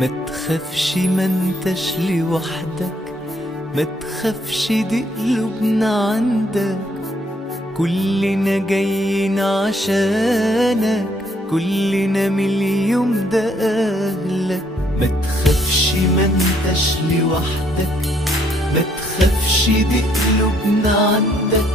ما تخافش ما انتش لوحدك ما تخافش دي قلوبنا عندك. كلنا جايين عشانك كلنا من اليوم ده أهلك. ما تخافش ما انتش لوحدك ما تخافش دي قلوبنا عندك.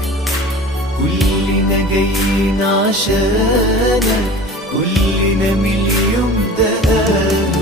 كلنا جايين عشانك كلنا من اليوم ده أهلك.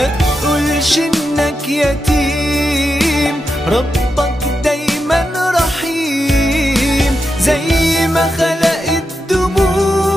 ما تقولش إنك يتيم. ربك دايما رحيم. زي ما خلق الدموع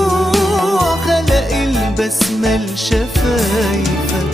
خلق البسمة لشفايفك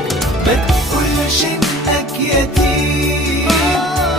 ما تقولش إنك يتيم.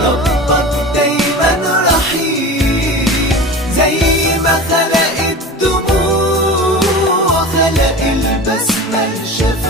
ربك دايما رحيم. زي ما خلق الدموع خلق البسمة لشفايفك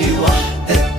لوحدك.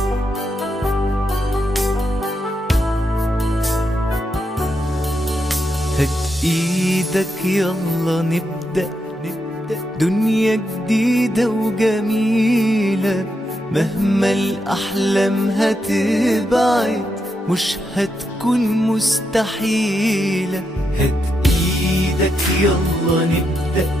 هات إيدك يلا نبدأ. نبدأ دنيا جديدة وجميلة. مهما الأحلام هتبعد. مش هتكون مستحيلة. هات إيدك يلا نبدأ.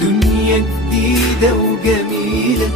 دنيا جديدة وجميلة.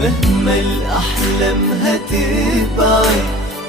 مهما الأحلام هتبعد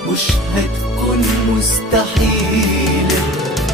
مش هتكون مستحيلة.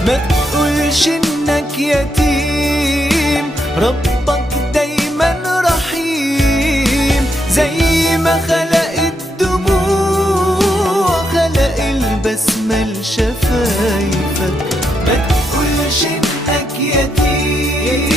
ما تقولش إنك يتيم. رب عشقك يتيم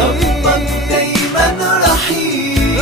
ربك دايما رحيم.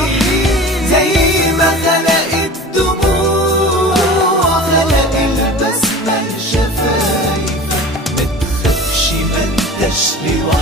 زي ما خلق الدموع خلق البسمة لشفايفك متخافش منتش لوحدك